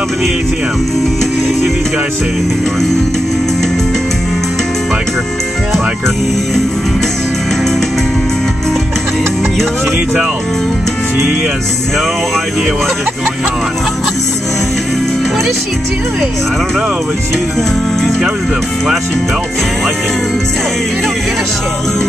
yourself in the ATM. See if these guys say anything to her. Biker. Yeah. Biker. She needs help. She has no idea what is going on. What is she doing? I don't know, but she these guys with the flashing belts don't like it. They don't give a shit.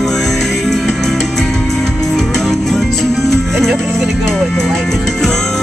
And nobody's gonna go with the lightning.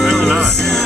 Really not.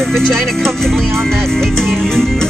Your vagina comfortably on that ATM?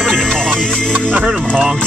Somebody. I heard him honk.